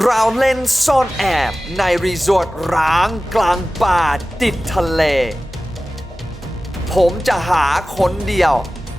เราเล่นซ่อนแอบในรีสอร์ทร้างกลางป่าติดทะเล ผมจะหาคนเดียว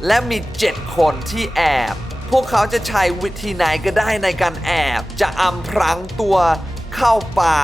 และมี 7 คนที่แอบ พวกเขาจะใช้วิธีไหนก็ได้ในการแอบ จะอำพรางตัวเข้าป่า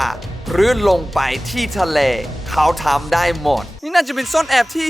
หรือลงไปที่ทะเล เขาทำได้หมด นี่น่าจะเป็นซ่อนแอบที่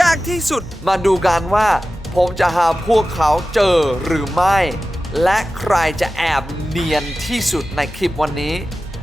ยากที่สุด มาดูกันว่า ผมจะหาพวกเขาเจอหรือไม่ และใครจะแอบเนียนที่สุดในคลิปวันนี้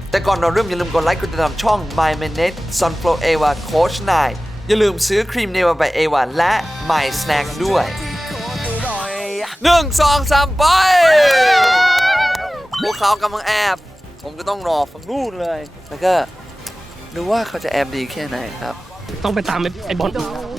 แต่ก่อนเราเริ่มอย่าลืมกดไลค์กดติดตามช่อง My m a n e t Sunflower Ava Coach 9อย่าลืมซื้อครีมเนวาไปเอวาและ My Snack ด้วยหนึ่งสองสามไป พวกเขากำลังแอบ ผมก็ต้องรอฝั่งนู่นเลย แล้วก็ดูว่าเขาจะแอบดีแค่ไหนครับ ต้องไปตามไอ้ไอ้บอล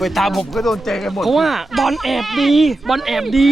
ไปตามผมก็โดนเจอกันหมด เพราะว่าบอลแอบดี บอลแอบดี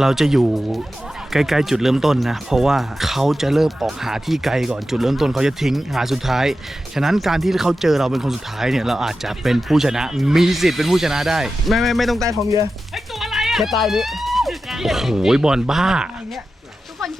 เราจะอยู่ ใกล้ๆจุดเริ่มต้นนะ เพราะว่าเขาจะเริ่มออกหาที่ไกลก่อนจุดเริ่มต้นเขาจะทิ้งหาสุดท้าย ฉะนั้นการที่เขาเจอเราเป็นคนสุดท้ายเนี่ยเราอาจจะเป็นผู้ชนะมีสิทธิ์เป็นผู้ชนะได้ ไม่ไม่ไม่ต้องใต้ท้องเรือไอ้ตัวอะไรอะแค่ใต้นี้โอ้โหบอลบ้า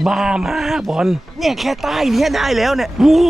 บ้ามากบอลเนี่ยแค่ใต้เนี้ยได้แล้วเนี่ยวู้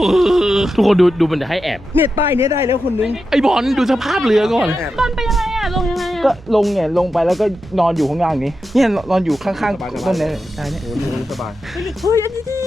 ทุกคนดูดูมันจะให้แอบเนี่ยใต้เนี้ยได้แล้วคนนึงไอ้บอลดูสภาพเรือก่อนบอลไปยังไงอะลงยังไงอะ ก็ลงเนี่ยลงไปแล้วก็นอนอยู่ข้างล่างนี้เนี่ยนอนอยู่ข้างๆต้นนี้ใต้เนี่ยสบายเฮ้ยอันนี้ดี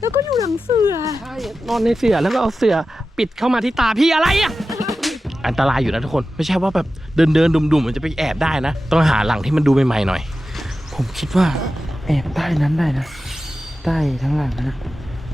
แล้วก็อยู่หลังเสือ นอนในเสือแล้วก็เอาเสือปิดเข้ามาที่ตาพี่อะไรอะอันตรายอยู่นะทุกคนไม่ใช่ว่าแบบเดินเดินดุมดุมๆมันจะไปแอบได้นะ ต้องหาหลังที่มันดูใหม่ๆหน่อย ผมคิดว่าแอบใต้นั้นได้นะใต้ทั้งหลังนะ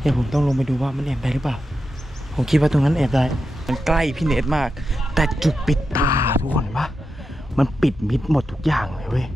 เดี๋ยวผมต้องลงไปดูว่ามันแอบได้หรือเปล่า ผมคิดว่าตรงนั้นแอบได้ มันใกล้พี่เนทมาก แต่จุดปิดตาทุกคนปะ มันปิดมิดหมดทุกอย่างเลยเว้ย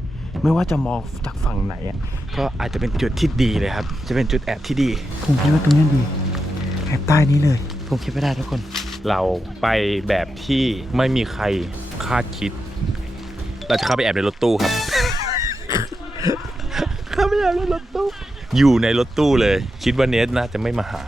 ไม่ว่าจะมองจากฝั่งไหนอะก็อาจจะเป็นจุดที่ดีเลยครับ จะเป็นจุดแอบที่ดี ผมคิดว่าตรงนี้ดีแอบใต้นี้เลย ผมคิดไม่ได้ทุกคน เราไปแบบที่ไม่มีใครคาดคิด เราจะเข้าไปแอบในรถตู้ครับ เข้าไม่ได้เลยรถตู้ อยู่ในรถตู้เลย คิดว่าเนสน่าจะไม่มาหา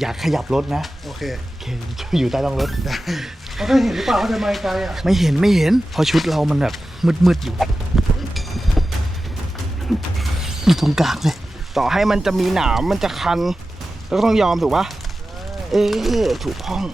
อยากขยับรถนะ โอเค โอเคช่วยอยู่ใต้ท้องรถ เขาได้เห็นหรือเปล่าว่าทำไมไกลอะไม่เห็นไม่เห็นเพราะชุดเรามันแบบมืดๆอยู่อยู่ตรงกลางเลย ต่อให้มันจะมีหนามมันจะคันเราก็ต้องยอมถูกปะเออถูกห้อง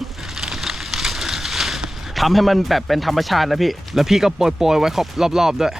ทำให้มันแบบเป็นธรรมชาตินะพี่ แล้วพี่ก็โปรยโปรยๆไว้ครอบรอบๆด้วย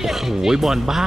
โอ้โหบอลบ้า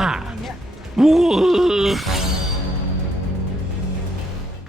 วู้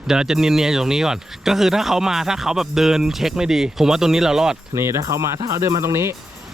เดี๋ยวเราจะเนียนๆอยู่ตรงนี้ก่อน ก็คือถ้าเขามาถ้าเขาแบบเดินเช็คไม่ดี ผมว่าตรงนี้เรารอดนี่ถ้าเขามาถ้าเขาเดินมาตรงนี้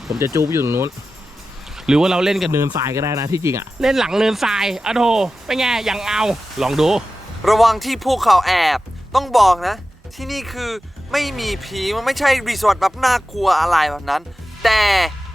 ผมจะจูบอยู่ตรงนู้น หรือว่าเราเล่นกับเนินทรายก็ได้นะที่จริงอะเล่นหลังเนินทรายอะโธเป็นไงยังเอาลองดู ระวังที่พวกเขาแอบ ต้องบอกนะ ที่นี่คือไม่มีผีมันไม่ใช่รีสอร์ทแบบน่ากลัวอะไรแบบนั้น แต่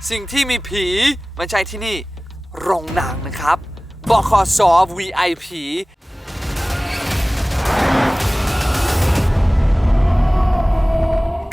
สิ่งที่มีผีมันใช่ที่นี่โรงหนังนะครับบคส VIP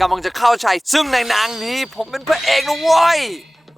กำลังจะเข้าใช้ซึ่งในหนังนี้ผมเป็นพระเอกนะเว้ย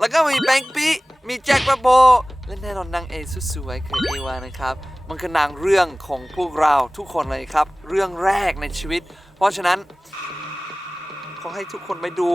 แล้วก็มีแบงค์ปีมีแจ็คระโบ และแน่นอนนางเอกสุดสวยคือเอวานะครับ มันคือนางเรื่องของพวกเราทุกคนเลยครับ เรื่องแรกในชีวิต เพราะฉะนั้น ขอให้ทุกคนไปดู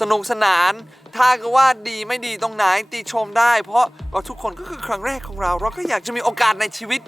สนุกสนาน ถ้าก็ว่าดีไม่ดีตรงไหนติชมได้ เพราะเราทุกคนก็คือครั้งแรกของเรา เราก็อยากจะมีโอกาสในชีวิต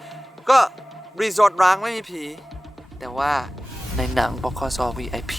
ก็รีสอร์ทร้างไม่มีผี แต่ว่าในหนังบคส VIP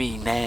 มีแน่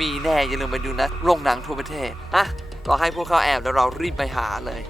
มีแน่อย่าลืมไปดูนะโรงหนังทั่วประเทศนะรอให้พวกเขาแอบแล้วเรารีบไปหาเลย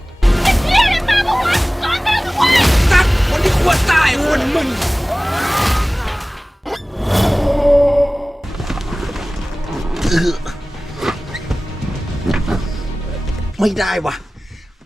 ไม่ได้ว่ะ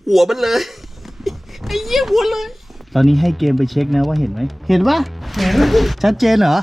หัวมันเลย ไอ้เหี้ยหัวเลย ตอนนี้ให้เกมไปเช็คนะว่าเห็นไหม เห็นปะเห็น ชัดเจนเหรอ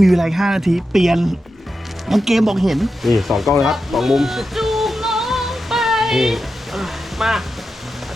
มีเวลาอีกห้านาที เปลี่ยนมันเกมบอกเห็น นี่สองกล้องเลยครับสองมุมจูงน้องไปนี่มา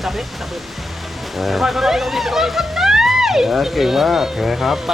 จับนี้จับมือเออค่อยๆค่อยๆลงดิลงดิ ทำได้เออเก่งมากเห็นไหมครับไป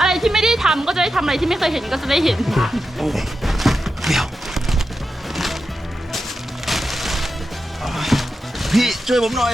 อะไรที่ไม่ได้ทำก็จะได้ทำอะไรที่ไม่เคยเห็นก็จะได้เห็นเดี๋ยว พี่ช่วยผมหน่อย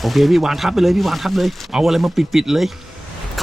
โอเค พี่วางทับไปเลย พี่วางทับเลย เอาอะไรมาปิดปิดๆเลย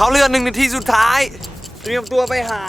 เขาเลือกหนึ่งนาทีสุดท้าย เตรียมตัวไปหา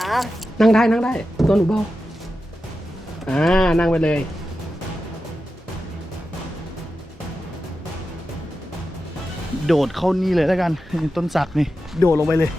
นั่งได้นั่งได้ ตัวหนูเบาอ่านั่งไปเลยโดดเข้านี่เลยแล้วกัน ต้นสักนี่ โดดลงไปเลย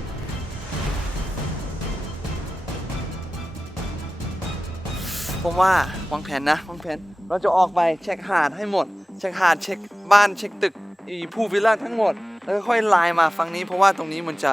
ผมว่าวางแผนนะวางแผน เราจะออกไปเช็คหาดให้หมด เช็คหาดเช็คบ้านเช็คตึกอีพูวิลล่าทั้งหมด แล้วก็ค่อยไลน์มาฝั่งนี้เพราะว่าตรงนี้มันจะ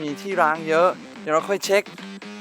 มีที่ร้างเยอะ เดี๋ยวเราค่อยเช็ค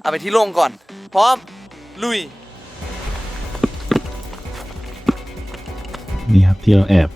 เอาไปที่โล่งก่อน พร้อม ลุย นี่ครับที่เราแอบ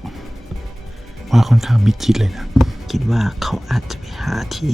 ว่าค่อนข้างมิดชิดเลยนะ คิดว่าเขาอาจจะไปหาที่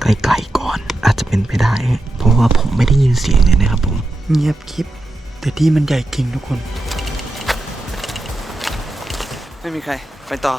ไกลๆก่อน อาจจะเป็นไปได้ เพราะว่าผมไม่ได้ยินเสียงเลยนะครับผมเงียบคลิป แต่ที่มันใหญ่จริงทุกคน ไม่มีใคร ไปต่อ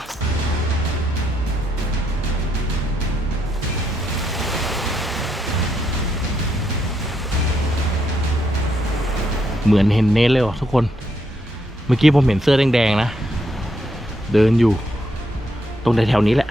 เหมือนเห็นเนทเลยว่ะทุกคน เมื่อกี้ผมเห็นเสื้อแดงๆนะ เดินอยู่ ตรงแถวๆนี้แหละ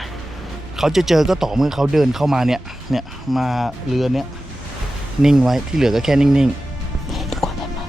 เขาจะเจอก็ต่อเมื่อเขาเดินเข้ามาเนี่ย เนี่ยมาเรือเนี่ย นิ่งไว้ที่เหลือก็แค่นิ่งทุกคนเห็นไหม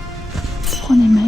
ทุกคนเห็นไหม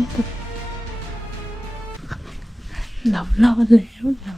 เราเราแล้วเรา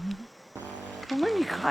มันไม่มีใคร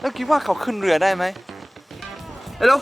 แล้วคิดว่าเขาขึ้นเรือได้ไหมเฮ้ยลูก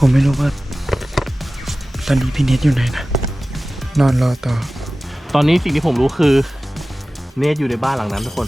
ผมไม่รู้ว่า ตอนนี้พี่เนทอยู่ไหนนะ นอนรอต่อ ตอนนี้สิ่งที่ผมรู้คือ เนทอยู่ในบ้านหลังนั้นทุกคน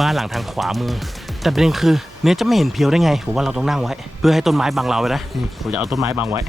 บ้านหลังทางขวามือ แต่ประเด็นคือ เนทจะไม่เห็นเพียวได้ไง ผมว่าเราต้องนั่งไว้ เพื่อให้ต้นไม้บังเราไว้นะนี่ผมจะเอาต้นไม้บังไว้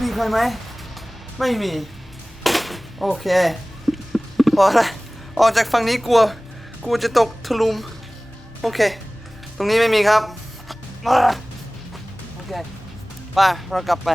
มีใครไหม ไม่มี โอเค พอละออกจากฝั่งนี้กลัว กลัวจะตกทะลุม โอเค ตรงนี้ไม่มีครับมาโอเค ไปเรากลับไป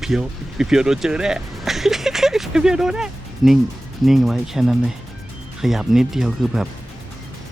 เพียวพี่เพียวโดนเจอแน่ พี่เพียวโดนแน่นิ่ง นิ่งไว้แค่นั้นเลย ขยับนิดเดียวคือแบบ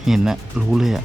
เห็นอะรู้เลยอะ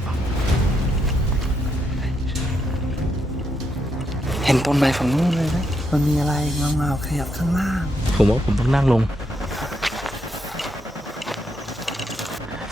เห็นต้นไม้ฝั่งนู้นเลยไหมมันมีอะไรเงาๆขยับข้างล่าง ผมว่าผมต้องนั่งลง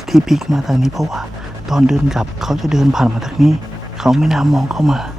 ที่พลิกมาทางนี้เพราะว่า ตอนเดินกลับเขาจะเดินผ่านมาทางนี้ เขาไม่น่ามองเข้ามา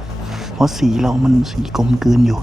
เพ ราะสีเรามันสีกลมกลืนอยู่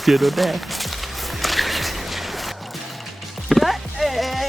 เพียวโดนแน่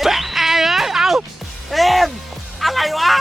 แปะเอ้ยเอาเอ็มอะไรวะ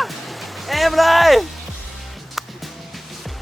เอ็มเลย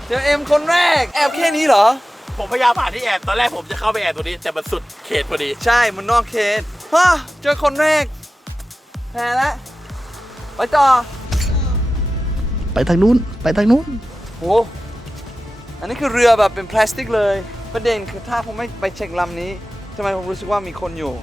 เดี๋ยวเอ็มคนแรก แอบแค่นี้เหรอ ผมพยายามหาที่แอบตอนแรกผมจะเข้าไปแอบตรงนี้ แต่มันสุดเขตพอดี ใช่ มันนอกเขตฮะเจอคนแรกแพ้แล้วไปต่อ ไปทางนู้น ไปทางนู้นโหอันนี้คือเรือแบบเป็นพลาสติกเลย ประเด็นคือถ้าผมไม่ไปเช็คลำนี้ทำไมผมรู้สึกว่ามีคนอยู่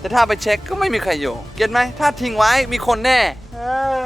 แต่ถ้าไปเช็คก็ไม่มีใครอยู่ เก็ตไหม ถ้าทิ้งไว้มีคนแน่เออ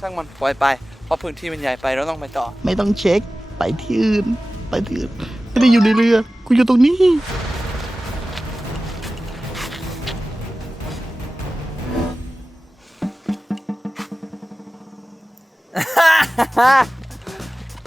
ช่างมันปล่อยไป เพราะพื้นที่มันใหญ่ไปเราต้องไปต่อ ไม่ต้องเช็ค ไปที่อื่น ไปที่อื่น ไม่ได้อยู่ในเรือ กูอยู่ตรงนี้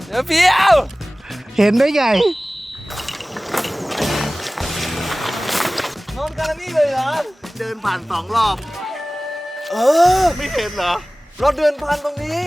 เดี๋ยวเพียวเห็นได้ไงนอนกันนี่เลยเหรอ เดินผ่านสองรอบ เออ ไม่เห็นเหรอ เราเดินผ่านตรงนี้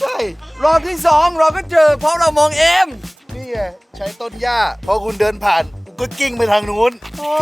ใช่ รอบที่สองเราก็เจอ เพราะเรามองเอ็มนี่ไงใช้ต้นหญ้าพอคุณเดินผ่านกูก็กิ้งไปทางนู้น โอ้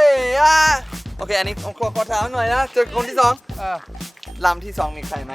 ยอะโอเค อันนี้ผมขอขอถามหน่อยนะ เจอคนที่สองลำที่สองมีใครไหม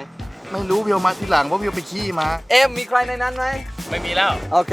ไม่รู้เพียวมาทีหลังเพราะเพียวไปขี้มา เอ็มมีใครในนั้นไหมไม่มีแล้ว โอเค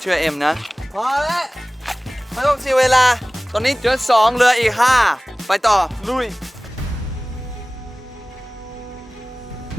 เชื่อเอ็มนะ พอแล้วไม่ต้องเสียเวลา ตอนนี้เจอสองเหลืออีกห้าไปต่อ ลุย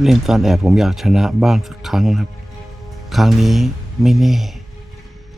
เล่นตอนแอบผมอยากชนะบ้างสักครั้งครับ ครั้งนี้ไม่แน่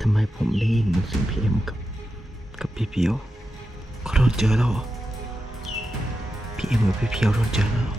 ทำไมผมได้ยินเสียงพีเอ็มกับ กับพี่เพียวเขาโดนเจอแล้วเหรอพี่เอ็มกับพี่เพียวโดนเจอแล้วเหรอ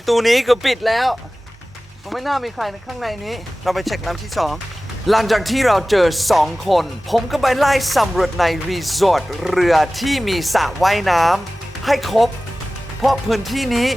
ประตูนี้ก็ปิดแล้วมันไม่น่ามีใครในข้างในนี้ เราไปเช็คน้ำที่สองหลังจากที่เราเจอ 2 คน ผมก็ไปไล่สำรวจในรีสอร์ทเรือที่มีสระว่ายน้ำให้ครบ เพราะพื้นที่นี้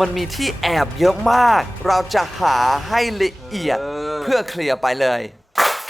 มันมีที่แอบเยอะมาก เราจะหาให้ละเอียดเพื่อเคลียร์ไปเลย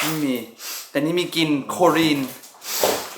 ไม่มี แต่นี่มีกลินโคลีน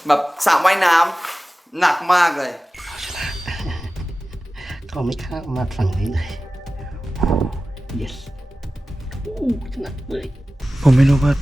แบบสระว่ายน้ำหนักมากเลย เขาไม่ข้ามมาฝั่งนี้เลย yes โอ้ชนะเลย ผมไม่รู้ว่า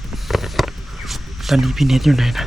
ตอนนี้พี่เนทอยู่ไหนนะ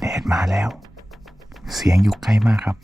แดดมาแล้ว เสียงอยู่ใกล้มากครับ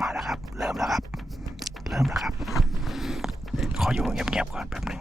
มาแล้วครับ เริ่มแล้วครับ เริ่มแล้วครับ ขออยู่เงียบๆก่อนแป๊บหนึ่ง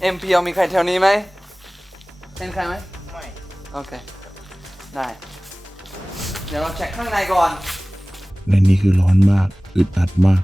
เอ็มพีเอมีใครแถวนี้ไหมเป็นใครไหมไม่โอเค ได้ เดี๋ยวเราเช็คข้างในก่อนและนี่คือร้อนมาก อึดอัดมาก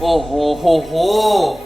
โอ้โหโหโหนี่ห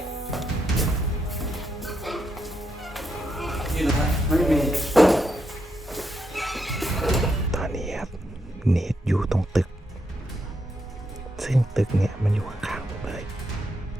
ตึกเนี่ยมันอยู่ข้างๆผมเลย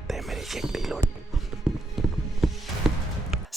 แต่ไม่ได้เช็คที่รถ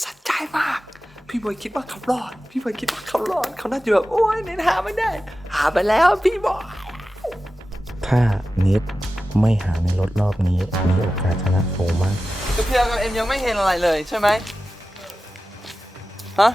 สัจใจมาก พี่บอยคิดว่าเขารอด พี่บอยคิดว่าเขารอด เขาน่าจะแบบโอ้ยเน้นหาไม่ได้ หาไปแล้วพี่บอยถ้าเนทไม่หาในรถรอบนี้มีโอกาสชนะสูงมากคือพี่กับเอ็มยังไม่เห็นอะไรเลยใช่ไหมฮะ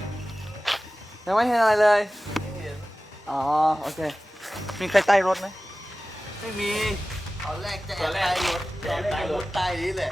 ยังไม่เห็นอะไรเลยอ๋อโอเค มีใครใต้รถไหมไม่มี ตอนแรกจะแอบใต้รถแอบใต้รถใต้นี้แหละ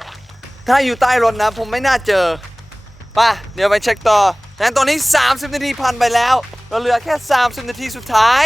ถ้าอยู่ใต้รถนะ ผมไม่น่าเจอป่ะเดี๋ยวไปเช็คต่อแต่ตอนนี้ 30 นาทีผ่านไปแล้ว เราเหลือแค่ 30 นาทีสุดท้าย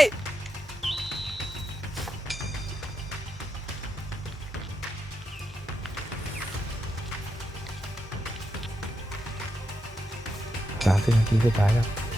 สามสิบนาทีสุดท้ายครับ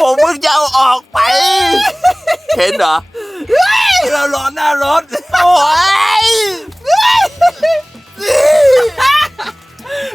ผมเพิ่งจะเอาออกไป เห็นเหรอ เราร้อนหน้ารถ โอ้ย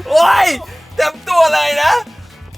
โอ้ย เต็มตัวเลยนะ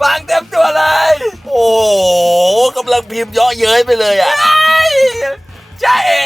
ฟังเต็มตัวเลย โอ้กำลังพิมพ์เยาะเย้ยไปเลยอะใช่เอ๋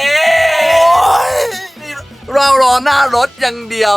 เรารอหน้ารถอย่างเดียว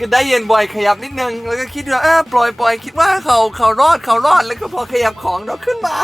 ก็ได้เย็นบ่อยขยับนิดนึง แล้วก็คิดว่าเออปล่อยปล่อยคิดว่าเขาเขารอดเขารอดแล้วก็พอขยับของเราขึ้นมา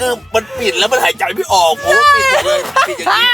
คือมันปิดแล้วมันหายใจไม่ออกผมว่าปิดหมดเลยปิดอย่างนี้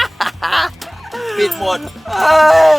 ปิดหมด เอ้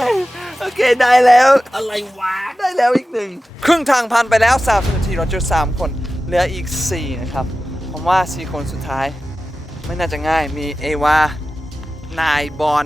ยโอเคได้แล้ว อะไรวะได้แล้วอีกหนึ่ง ครึ่งทางผ่านไปแล้ว3นาทีเราเจอ3คน เหลืออีก 4 นะครับ ผมว่า 4 คนสุดท้าย ไม่น่าจะง่ายมีเอวานายบอล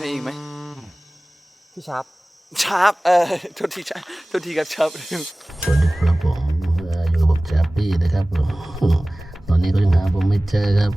มีอีกไหม พี่ชาร์ป ชาร์ปเออโทษทีชาร์ปโทษทีกับชาร์ปสวัสดีครับผมเอ่ออยู่กับผมแจ๊บปี้นะครับผมตอนนี้ก็ยังหาผมไม่เจอครับ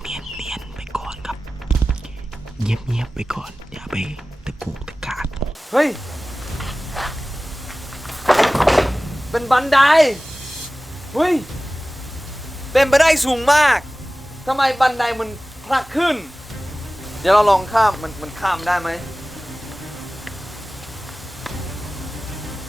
เนียนเนียนๆไปก่อนครับ เงียบเงียบๆไปก่อน อย่าไปตะกูกตะกากเฮ้ย เป็นบันไดเฮ้ย เป็นไปได้สูงมากทำไมบันไดมันพลักขึ้น เดี๋ยวเราลองข้ามมันมันข้ามได้ไหม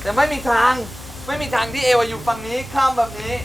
แต่ไม่มีทาง ไม่มีทางที่เอวาอยู่ฝั่งนี้ข้ามแบบนี้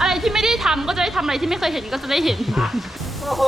อะไรที่ไม่ได้ทำก็จะได้ทำอะไรที่ไม่เคยเห็นก็จะได้เห็น โอ้โห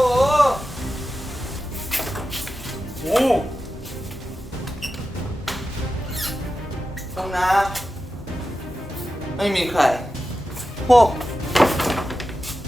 โอ้ต้องน้ำไม่มีใครโอ้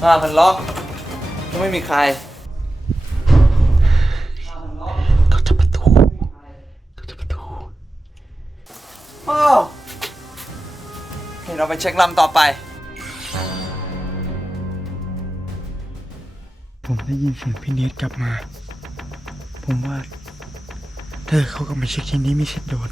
อ่ามันล็อกก็ไม่มีใคร เราไปเช็คลำต่อไป ผมได้ยินเสียงพี่เนทกลับมา ผมว่าถ้าเขากลับมาเช็คที่นี้มีสิทธิ์โดน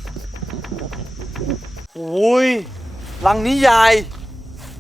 โอ้ยลังนี้ใหญ่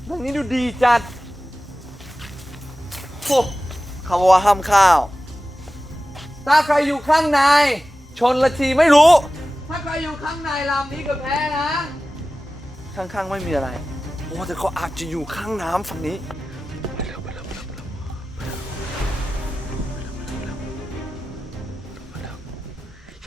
ลังนี้ดูดีจัดโอ้เขาบอกว่าห้ามข้าว ถ้าใครอยู่ข้างใน ชนละทีไม่รู้ ถ้าใครอยู่ข้างในลำนี้ก็แพ้นะ ข้างๆไม่มีอะไร โอ้แต่เขาอาจจะอยู่ข้างน้ำฝั่งนี้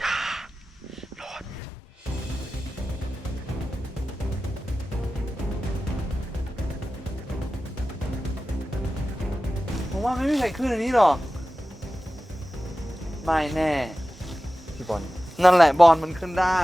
ยาลอนผมว่าไม่มีใครขึ้นอันนี้หรอกไม่แน่ พี่บอล นั่นแหละบอลมันขึ้นได้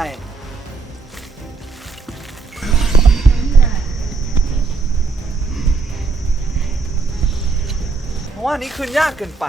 ว่าอันนี้ขึ้นยากเกินไป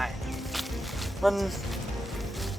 มัน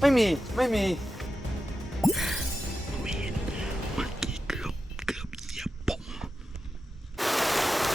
ไม่มีไม่มี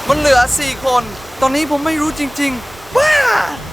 มันเหลือ 4 คน ตอนนี้ผมไม่รู้จริงๆ ว้า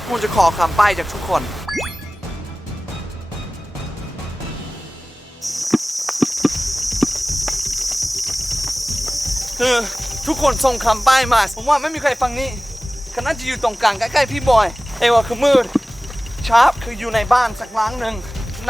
ผมจะขอคำใบ้จากทุกคน คือทุกคนส่งคำใบ้มา ผมว่าไม่มีใครฟังนี้ คณะจะอยู่ตรงกลางใกล้ๆพี่บอย เอวาคือมืด ชาร์ปคืออยู่ในบ้านสักหลังหนึ่ง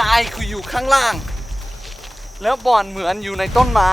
นายคืออยู่ข้างล่าง แล้วบอลเหมือนอยู่ในต้นไม้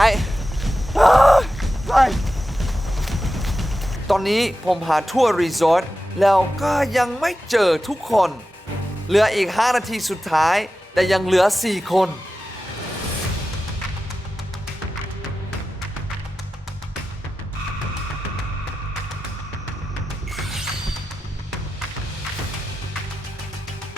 ไปตอนนี้ผมหาทั่วรีสอร์ทแล้วก็ยังไม่เจอทุกคน เหลืออีก 5 นาทีสุดท้าย แต่ยังเหลือ 4 คน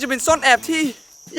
จะเป็นซ่อนแอบที่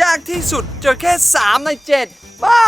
ยากที่สุดเจอแค่ 3 ใน 7 บ้า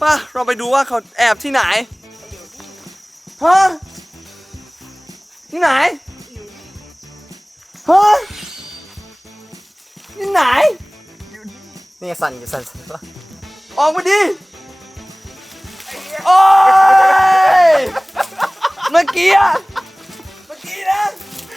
บ้าเราไปดูว่าเขาแอบที่ไหนฮะที่ไหนฮะที่ไหนนี่สั่นอยู่สั่นสั่นวออกมาดิโอ้ยเมื่อกี้อะเมื่อกี้นะ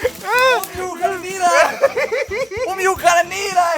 ผมอยู่กันนี้เลย ผมอยู่กันนี้เลย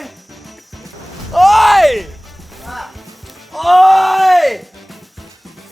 โอ้ย โอ้ย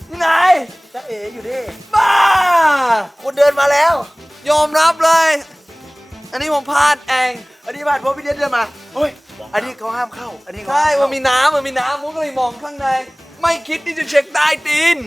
ที่ไหนจ้าเอ๋อยู่ดิบ้า คุณเดินมาแล้ว ยอมรับเลย อันนี้ผมพลาดเอง อันนี้บ้านพอพี่เดนเดินมาเฮ้ย อันนี้เขาห้ามเข้า อันนี้เขาใช่ ห้ามมันเข้ามีน้ำมันมีน้ำผมก็เลยมองข้างใน ไม่คิดที่จะเช็คใต้ตีน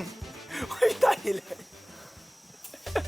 เฮ้ยได้เลย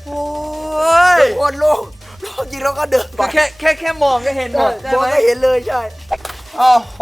โอ้ยโอนโล่ง โล่งจริงแล้วก็เดินไปคือแค่แค่แค่มองก็เห็นหมใช่ดใช่มองไหมก็เห็นเลยใช่ โอ้โห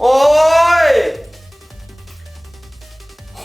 โอ้ยโห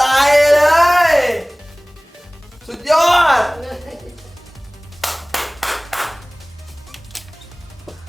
ตายเลย สุดยอด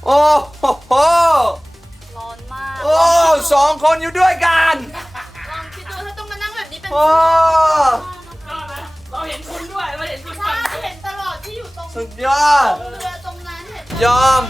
โอ้โหร้อนมากโอ้สองคนอยู่ด้วยกัน ลองคิดดูถ้าต้องมานั่งแบบนี้เป็นโอ้เรา สุดยอด เรือตรงนั้นเห็นยอม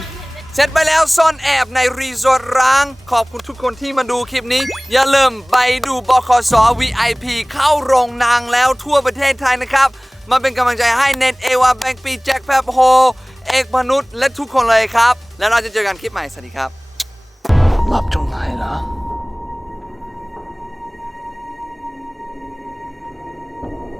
เสร็จไปแล้วซ่อนแอบในรีสอร์ทร้าง ขอบคุณทุกคนที่มาดูคลิปนี้ อย่าลืมไปดูบคส VIP เข้าโรงนางแล้วทั่วประเทศไทยนะครับ มาเป็นกำลังใจให้เน็ตเอวาแบงค์ปีแจ็คแพบโฮเอกมนุษย์และทุกคนเลยครับ แล้วเราจะเจอกันคลิปใหม่ สวัสดีครับ หลับตรงไหน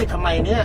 ปิดทำไมเนี่ย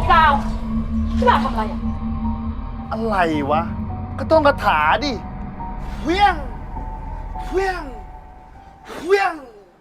พี่ดาวพี่ดาวทำอะไรอะ อะไรวะ ก็ต้องคาถาดิเวียงเวียงเวียง